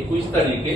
একুশ তারিখে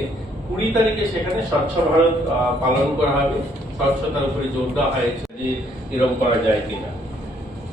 কুড়ি তারিখে সেখানে স্বচ্ছ ভারত আহ, পালন করা হবে স্বচ্ছতার উপরে জোর দেওয়া হয়েছে যে এরকম করা যায় কিনা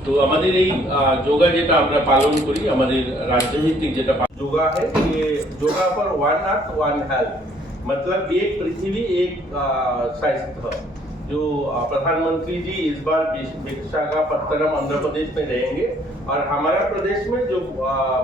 তো আমাদের এই আহ, যোগা যেটা আমরা পালন করি আমাদের রাজ্যভিত্তিক যেটা পা- যোগা है ये yoga for one earth one health मतलब एक पृथ्वी एक अह, स्वास्थ्य जो प्रधानमंत्री जी इस बार विश- विशाखापत्तनम आंध्र प्रदेश में रहेंगे और हमारा प्रदेश में जो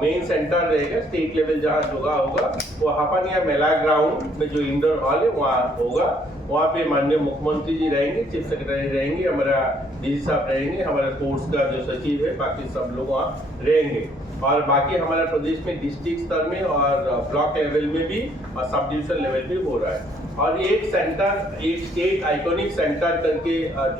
मेन सेंटर रहेगा स्टेट लेवल जहाँ योगा होगा वो हापानिया मेला ग्राउंड में जो इंडोर हॉल है, वहाँ होगा। वहाँ पे माननीय मुख्यमंत्री जी रहेंगे चीफ सेक्रेटरी रहेंगे, हमारा डीजी साहब रहेंगे, हमारा कोर्स का जो सचिव है, बाकी सब लोग वहाँ रहेंगे। और बाकी हमारा प्रदेश में डिस्ट्रिक्ट स्तर में और ब्लॉक लेवल में भी और सब डिविजन लेवल भी हो रहा है। और एक सेंटर एक स्टेट आइकॉनिक सेंटर करके अ,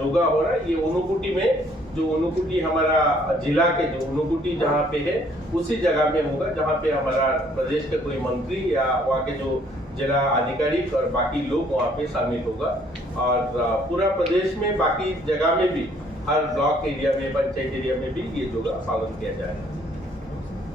योगा हो रहा है ये ऊनुकुटी में जो ऊनुकुटी हमारा जिला के जो ऊनुकुटी जहाँ पे है उसी जगह में होगा जहाँ पे हमारा प्रदेश के कोई मंत्री या वहाँ के जो जिला आधिकारिक और बाकी लोग वहाँ पे शामिल होगा और अ, पूरा प्रदेश में बाकी जगह में भी हर ब्लॉक एरिया में पंचायत एरिया में भी ये योगा पालन किया जाएगा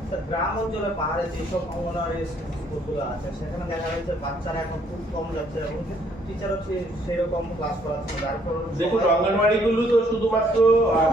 স্যার, গ্রাম অঞ্চলে পাহাড়ে যেসব অঙ্গনওয়াড়ি স্কুলগুলো আছে সেখানে দেখা যাচ্ছে বাচ্চারা এখন খুব কম যাচ্ছে এবং টিচার হচ্ছে সেরকম ক্লাস করাচ্ছে। যার ফলে দেখুন সবাই- গুলো তো শুধুমাত্র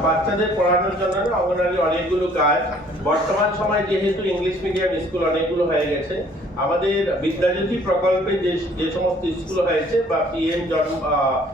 বাচ্চাদের পড়ানোর জন্য না অঙ্গনওয়াড়ি অনেকগুলো কাজ বর্তমান সময় যেহেতু ইংলিশ মিডিয়াম স্কুল অনেকগুলো হয়ে গেছে আমাদের বিদ্যাজ্যোতি প্রকল্পে যে যে সমস্ত স্কুল হয়েছে বা পিএম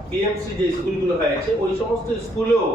পিএমসি যে স্কুলগুলো হয়েছে, ওই সমস্ত স্কুলেও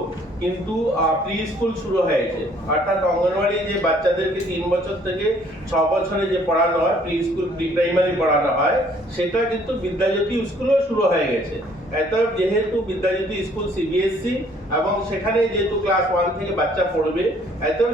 কিন্তু প্রি স্কুল শুরু হয়েছে। অর্থাৎ অঙ্গনওয়াড়ি যে বাচ্চাদেরকে তিন বছর থেকে ছ বছরে যে পড়ানো হয় প্রি স্কুল প্রি প্রাইমারি পড়ানো হয়, সেটা কিন্তু বিদ্যাজ্যোতি স্কুলেও শুরু হয়ে গেছে। এত যেহেতু বিদ্যাজ্যোতি স্কুল সিবিএসসি এবং সেখানে যেহেতু ক্লাস ওয়ান থেকে বাচ্চা পড়বে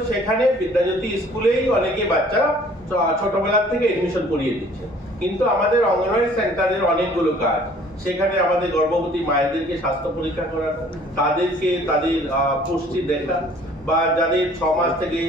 সেখানে বিদ্যাজ্যোতি স্কুলেই অনেকে বাচ্চা ছোটবেলার থেকে এডমিশন করিয়ে দিচ্ছে। কিন্তু আমাদের অঙ্গনওয়াড়ি সেন্টারের অনেকগুলো কাজ। সেখানে আমাদের গর্ভবতী মায়েদেরকে স্বাস্থ্য পরীক্ষা করানো তাদেরকে তাদের পুষ্টি দেখা বা যাদের ছ মাস থেকে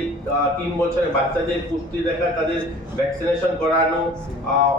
তিন বছরের বাচ্চাদের পুষ্টি দেখা, তাদের ভ্যাকসিনেশন করানো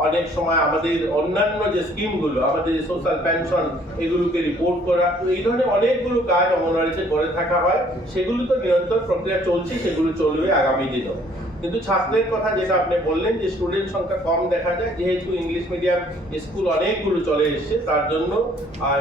অনেক সময় আমাদের অন্যান্য যে স্কিমগুলো, আমাদের সোশ্যাল পেনশন এগুলোকে রিপোর্ট করা, এই ধরনের অনেকগুলো কাজ অঙ্গনওয়াড়িতে করে থাকা হয়। সেগুলো তো নিরন্তর প্রক্রিয়া চলছে, সেগুলো চলবে আগামী দিনেও। কিন্তু ছাত্রের কথা যেটা আপনি বললেন যে স্টুডেন্ট সংখ্যা কম দেখা যায়, যেহেতু ইংলিশ মিডিয়াম স্কুল অনেকগুলো চলে এসেছে, তার জন্য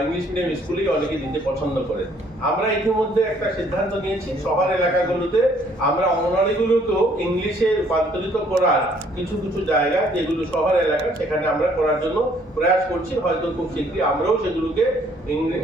ইংলিশ মিডিয়াম স্কুলেই অনেকে দিতে পছন্দ করেন। আমরা ইতিমধ্যে একটা সিদ্ধান্ত নিয়েছি, শহর এলাকাগুলোতে আমরা অঙ্গনওয়াড়িগুলোকেও ইংলিশে রূপান্তরিত করার কিছু কিছু জায়গা, যেগুলো শহর এলাকা, সেখানে আমরা করার জন্য প্রয়াস করছি। হয়তো খুব শীঘ্রই আমরাও সেগুলোকে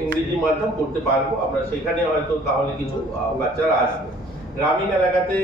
ইংরেজি মাধ্যম করতে পারব। আমরা সেখানে হয়তো তাহলে কিছু বাচ্চারা আসবে। গ্রামীণ এলাকাতে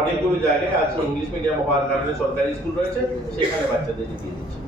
অনেকগুলো জায়গায় আছে ইংলিশ মিডিয়াম হওয়ার কারণে সরকারি স্কুল রয়েছে সেখানে বাচ্চাদেরকে দিয়ে দিচ্ছি।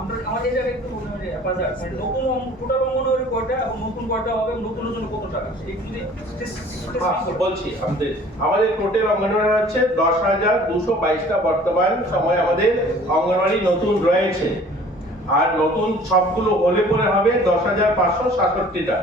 আমরা আমাদের এই একটু মনে হয় মানে নতুন টোটাল অঙ্গনওয়াড়ি কয়টা এবং নতুন কয়টা হবে নতুনের জন্য কত টাকা? হ্যাঁ, বলছি আমাদের আমাদের টোটাল অঙ্গনওয়াড়ি হচ্ছে দশ হাজার দুশো বাইশটা বর্তমান সময় আমাদের অঙ্গনওয়াড়ি নতুন রয়েছে। আর নতুন সবগুলো হলে পরে হবে দশ হাজার পাঁচশো সাতষট্টিটা।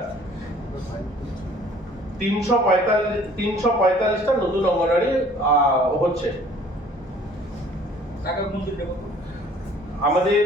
তিনশো পঁয়তাল্লিশ তিনশো পঁয়তাল্লিশটা নতুন অঙ্গনওয়াড়ি আহ, হচ্ছে। আমাদের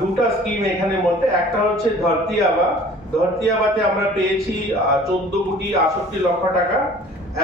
দুটা স্কিম এখানে মধ্যে। একটা হচ্ছে ধরতি আবা ধরতি আবাতে আমরা পেয়েছি চোদ্দ কোটি আষট্টি লক্ষ টাকা।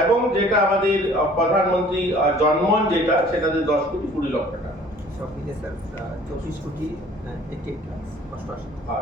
এবং যেটা আমাদের প্রধানমন্ত্রী আহ, জন্মন যেটা সেটাতে দশ কোটি কুড়ি লক্ষ টাকা।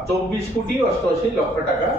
চব্বিশ কোটি অষ্টআশি লক্ষ টাকা।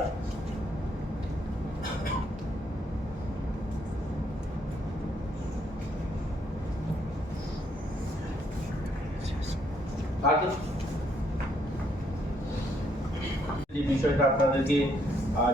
বিষয়টা আপনাদেরকে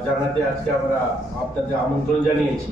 জানাতে আজকে আমরা আপনাদের আমন্ত্রণ জানিয়েছি।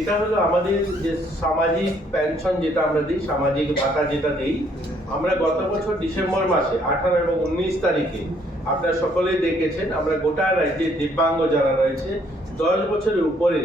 এটা হলো আমাদের যে সামাজিক পেনশন যেটা আমরা দিই, সামাজিক ভাতা যেটা দিই, আমরা গত বছর ডিসেম্বর মাসে, আঠারো এবং উনিশ তারিখে আপনারা সকলেই দেখেছেন, আমরা গোটা রাজ্যে দিব্যাঙ্গ যারা রয়েছে, দশ বছরের উপরে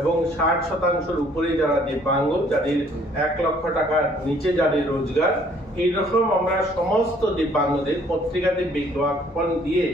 এবং ষাট শতাংশের উপরে যারা দিব্যাঙ্গ, যাদের এক লক্ষ টাকার নিচে যাদের রোজগার এইরকম আমরা সমস্ত দিব্যাঙ্গদের পত্রিকাতে বিজ্ঞাপন দিয়ে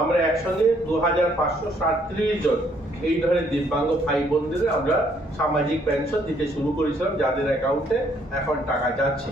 আমরা একসঙ্গে দু হাজার পাঁচশো সাতত্রিশ জন, এই ধরনের দিব্যাঙ্গ ভাই বোনদের আমরা সামাজিক পেনশন দিতে শুরু করেছিলাম, যাদের অ্যাকাউন্টে এখন টাকা যাচ্ছে।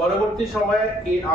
পরবর্তী সময়ে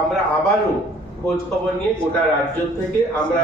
আমরা আবারও খোঁজ খবর নিয়ে গোটা রাজ্য থেকে আমরা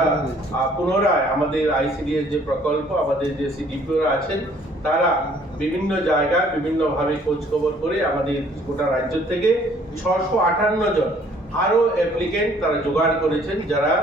পুনরায় আমাদের আইসিডিএস যে প্রকল্প, আমাদের যে সিডিপিওরা আছেন, তারা বিভিন্ন জায়গায় বিভিন্নভাবে খোঁজ খবর করে আমাদের গোটা রাজ্য থেকে ছশো আটান্ন জন। আরও অ্যাপ্লিকেন্ট তারা জোগাড় করেছেন যারা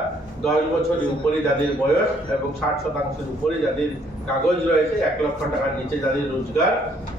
দশ বছরের উপরে যাদের বয়স এবং ষাট শতাংশের উপরে যাদের কাগজ রয়েছে, এক লক্ষ টাকার নিচে যাদের রোজগার।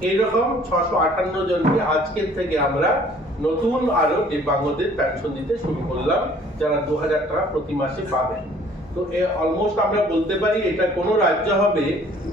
এইরকম ছশো আটান্ন জনকে আজকের থেকে আমরা নতুন আরও দিব্যাঙ্গদের পেনশন দিতে শুরু করলাম, যারা দু হাজার টাকা প্রতি মাসে পাবেন। তো এ অলমোস্ট আমরা বলতে পারি এটা কোনো রাজ্য হবে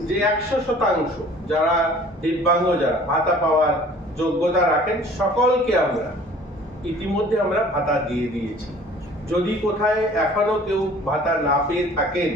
যে একশো শতাংশ যারা দিব্যাঙ্গ যারা ভাতা পাওয়ার যোগ্যতা রাখেন, সকলকে আমরা ইতিমধ্যে আমরা ভাতা দিয়ে দিয়েছি। যদি কোথায় এখনও কেউ ভাতা না পেয়ে থাকেন,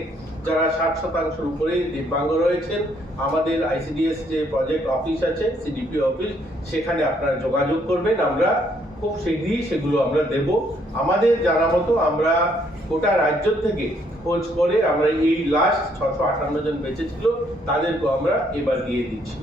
যারা ষাট শতাংশের উপরে দিব্যাঙ্গ রয়েছেন, আমাদের আইসিডিএস যে প্রজেক্ট অফিস আছে, সিডিপি অফিস, সেখানে আপনারা যোগাযোগ করবেন, আমরা খুব শীঘ্রই সেগুলো আমরা দেব। আমাদের জানা মতো আমরা গোটা রাজ্য থেকে খোঁজ করে আমরা এই লাস্ট ছশো আটান্ন জন বেঁচে ছিল তাদেরকে আমরা এবার দিয়ে দিচ্ছি।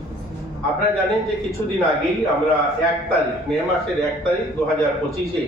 আপনারা জানেন যে কিছুদিন আগেই আমরা এক তারিখ, মে মাসের এক তারিখ দু হাজার পঁচিশে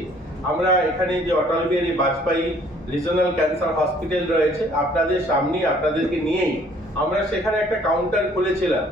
আমরা এখানে যে Atal Bihari Vajpayee regional cancer hospital রয়েছে, আপনাদের সামনে আপনাদেরকে নিয়েই আমরা সেখানে একটা কাউন্টার খুলেছিলাম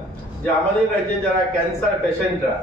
যে আমাদের রাজ্যে যারা ক্যান্সার পেশেন্টরা,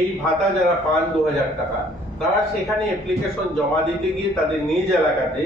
এই ভাতা যারা পান দু হাজার টাকা, তারা সেখানে অ্যাপ্লিকেশন জমা দিতে গিয়ে তাদের নিজ এলাকাতে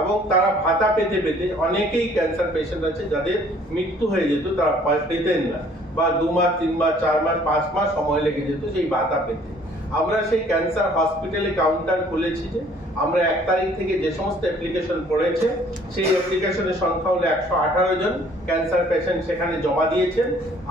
এবং তারা ভাতা পেতে পেতে অনেকেই ক্যান্সার পেশেন্ট আছে যাদের মৃত্যু হয়ে যেত, তারা পেতেন না। বা দু মাস, তিন মাস, চার মাস, পাঁচ মাস সময় লেগে যেত সেই ভাতা পেতে। আমরা সেই ক্যান্সার হসপিটালে কাউন্টার খুলেছি যে, আমরা এক তারিখ থেকে যে সমস্ত অ্যাপ্লিকেশন পড়েছে, সেই অ্যাপ্লিকেশনের সংখ্যা হলো একশো আঠারো জন ক্যান্সার পেশেন্ট সেখানে জমা দিয়েছেন।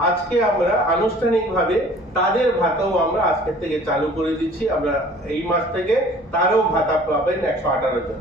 আজকে আমরা আনুষ্ঠানিকভাবে তাদের ভাতাও আমরা আজকের থেকে চালু করে দিচ্ছি। আমরা এই মাস থেকে তারও ভাতা পাবেন একশো আঠারো জন।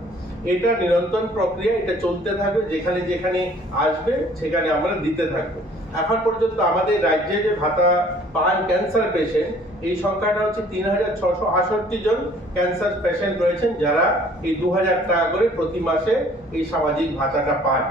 এটা নিরন্তর প্রক্রিয়া, এটা চলতে থাকবে, যেখানে যেখানে আসবে, সেখানে আমরা দিতে থাকব। এখন পর্যন্ত আমাদের রাজ্যে যে ভাতা পান ক্যান্সার পেশেন্ট এই সংখ্যাটা হচ্ছে তিন হাজার ছশো আষট্টি জন ক্যান্সার পেশেন্ট রয়েছেন যারা এই দু হাজার টাকা করে প্রতি মাসে এই সামাজিক ভাতাটা পান।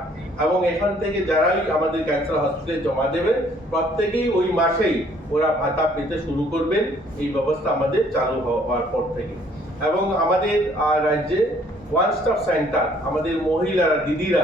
এবং এখান থেকে যারাই আমাদের ক্যান্সার হসপিটালে জমা দেবেন প্রত্যেকেই ওই মাসেই ওরা ভাতা পেতে শুরু করবেন। এই ব্যবস্থা আমাদের চালু হওয়ার পর থেকে। এবং আমাদের রাজ্যে ওয়ান স্টপ সেন্টার আমাদের মহিলারা, দিদিরা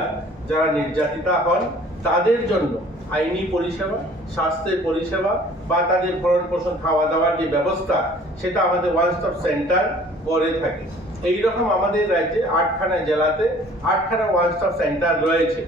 যারা নির্যাতিতা হন, তাদের জন্য আইনি পরিষেবা, স্বাস্থ্যের পরিষেবা বা তাদের ভরণ পোষণ খাওয়া দাওয়ার যে ব্যবস্থা, সেটা আমাদের ওয়ান স্টপ সেন্টার করে থাকে। এই রকম আমাদের রাজ্যে আটখানা জেলাতে আটখানা ওয়ান স্টপ সেন্টার রয়েছে।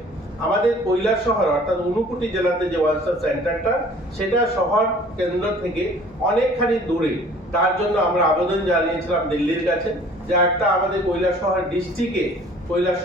আমাদের কৈলাস শহর, অর্থাৎ ঊনকোটি জেলাতে যে ওয়ান স্টপ সেন্টারটা সেটা শহর কেন্দ্র থেকে অনেকখানি দূরে। তার জন্য আমরা আবেদন জানিয়েছিলাম দিল্লির কাছে যে একটা আমাদের শহর ডিস্ট্রিক্টে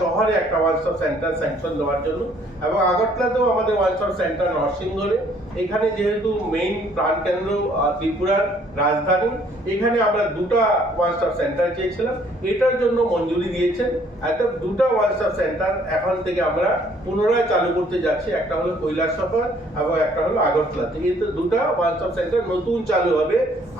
শহরে একটা ওয়ান স্টপ সেন্টার স্যাংশন দেওয়ার জন্য। এবং আগরতলাতেও আমাদের ওয়ান স্টপ সেন্টার নরসিংগড়ে এখানে যেহেতু মেইন প্রাণকেন্দ্র ত্রিপুরার রাজধানী, এখানে আমরা দুটা ওয়ান স্টপ সেন্টার চেয়েছিলাম। এটার জন্য মঞ্জুরি দিয়েছেন। একটা দুটা ওয়ান স্টপ সেন্টার এখন থেকে আমরা পুনরায় চালু করতে যাচ্ছি। একটা হলো কৈলাস শহর এবং একটা হলো আগরতলাতে এই তো দুটা ওয়ান স্টপ সেন্টার নতুন চালু হবে।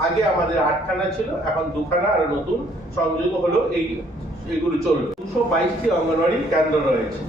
আগে আমাদের আটখানা ছিল, এখন দুখানা আর নতুন সংযোগ হলো এই, এগুলো চলবে। দুশো বাইশটি অঙ্গনওয়াড়ি কেন্দ্র রয়েছে।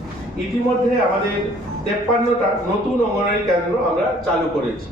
ইতিমধ্যে আমাদের তেপ্পান্নটা নতুন অঙ্গনওয়াড়ি কেন্দ্র আমরা চালু করেছি।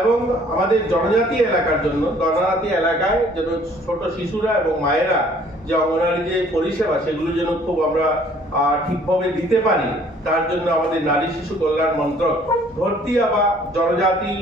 এবং আমাদের জনজাতি এলাকার জন্য, জনজাতি এলাকায় যেন ছোট শিশুরা এবং মায়েরা যে অঙ্গনওয়াড়ি যে পরিষেবা, সেগুলো যেন খুব আমরা ঠিকভাবে দিতে পারি, তার জন্য আমাদের নারী শিশু কল্যাণ মন্ত্রক ভর্তিয়া বা জনজাতি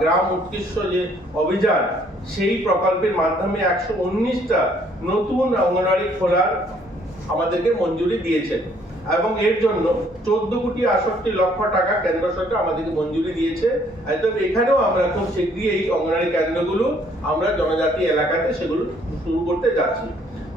গ্রাম উৎকৃষ্ট যে অভিযান, সেই প্রকল্পের মাধ্যমে একশো উনিশটা নতুন অঙ্গনওয়াড়ি খোলার আমাদেরকে মঞ্জুরি দিয়েছেন। এবং এর জন্য চোদ্দ কোটি আষট্টি লক্ষ টাকা কেন্দ্র সরকার আমাদেরকে মঞ্জুরি দিয়েছে। তবে এখানেও আমরা খুব শীঘ্রই এই অঙ্গনারী কেন্দ্রগুলো আমরা জনজাতি এলাকাতে সেগুলো শুরু করতে যাচ্ছি।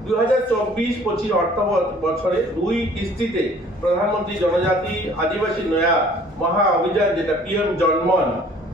দুই হাজার চব্বিশ পঁচিশ অর্থ বছরে দুই কিস্তিতে প্রধানমন্ত্রী জনজাতি আদিবাসী নয়া মহা অভিযান যেটা পিএম জন্মন,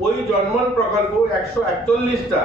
ওই জন্মন প্রকল্প একশো একচল্লিশটা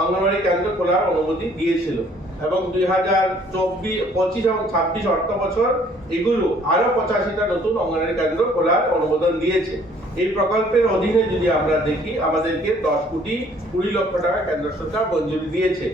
অঙ্গনওয়াড়ি কেন্দ্র খোলার অনুমতি দিয়েছিল। এবং দুই হাজার চব্বিশ পঁচিশ এবং ছাব্বিশ অর্থ বছর, এগুলো আরও পঁচাশিটা নতুন অঙ্গনারী কেন্দ্র খোলার অনুমোদন দিয়েছে। এই প্রকল্পের অধীনে যদি আমরা দেখি, আমাদেরকে দশ কোটি কুড়ি লক্ষ টাকা কেন্দ্র সরকার মঞ্জুরি দিয়েছে।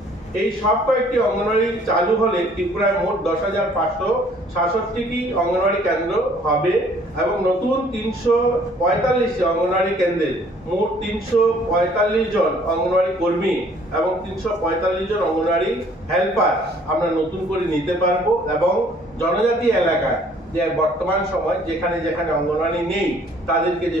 এই সব কয়েকটি অঙ্গনওয়াড়ি চালু হলে ত্রিপুরায় মোট দশ হাজার পাঁচশো সাতষট্টিটি অঙ্গনওয়াড়ি কেন্দ্র হবে এবং নতুন তিনশো পঁয়তাল্লিশটি অঙ্গনওয়াড়ি কেন্দ্রে মোট তিনশো পঁয়তাল্লিশ জন অঙ্গনওয়াড়ি কর্মী এবং তিনশো পঁয়তাল্লিশ জন অঙ্গনওয়াড়ি হেল্পার আমরা নতুন করে নিতে পারব এবং জনজাতি এলাকায় যে বর্তমান সময় যেখানে যেখানে অঙ্গনওয়াড়ি নেই তাদেরকে যে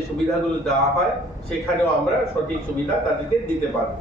সুবিধাগুলো দেওয়া হয় সেখানেও আমরা সঠিক সুবিধা তাদেরকে দিতে পারব।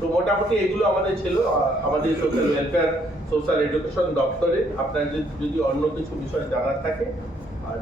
তো মোটামুটি এগুলো আমাদের ছিল আমাদের সোশ্যাল ওয়েলফেয়ার সোশ্যাল এডুকেশন দপ্তরে। আপনার যদি যদি অন্য কিছু বিষয় জানার থাকে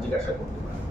জিজ্ঞাসা করতে পারেন।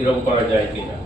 এরকম করা যায় কিনা।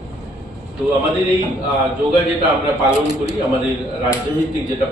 তো আমাদের এই আহ, যোগা যেটা আমরা পালন করি আমাদের রাজ্যভিত্তিক যেটা